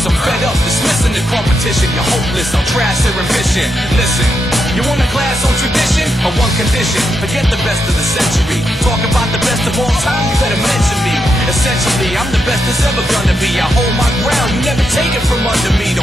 I'm fed up dismissing the competition. You're hopeless, I'll trash their ambition. Listen, you want a class on tradition? On one condition, forget the best of the century. Talk about the best of all time, you better Essentially, I'm the best there's ever gonna be. I hold my ground, you never take it from under me.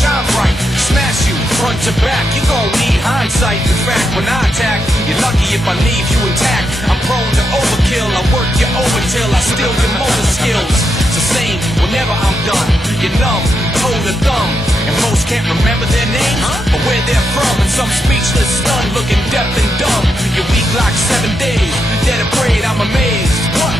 Shine bright, smash you front to back. You gon' need hindsight. In fact, when I attack, you're lucky if I leave you intact. I'm prone to overkill. I work you over till I steal your motor skills. It's the same whenever I'm done. You're numb, toe to thumb. And most can't remember their names or where they're from. And some speechless, stunned, looking deaf and dumb. You're weak like seven days. Dead afraid, I'm amazed. What?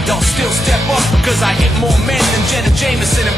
Y'all still step up because I hit more men than Jenna Jameson in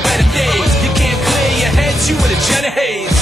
Hayes.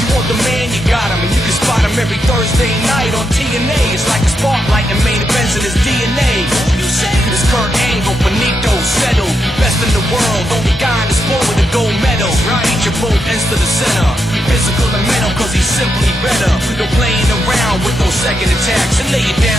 You want the man, you got him, and you can spot him every Thursday night on TNA. It's like a spotlight and main events in his DNA. You say this Kurt Angle, Benito, settled, best in the world, only guy in the sport with a gold medal. Feature both ends to the center, physical and mental, cause he's simply better. No playing around with no second attacks, and lay it down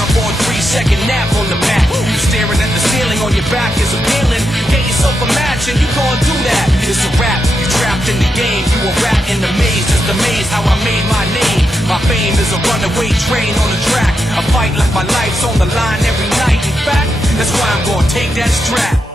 second nap on the mat. You staring at the ceiling on your back is appealing. Get yourself a match and you can't do that. It's a rap, you trapped in the game, you a rat in the maze, just amazed how I made my name. My fame is a runaway train on the track. I fight like my life's on the line every night. In fact, that's why I'm gonna take that strap.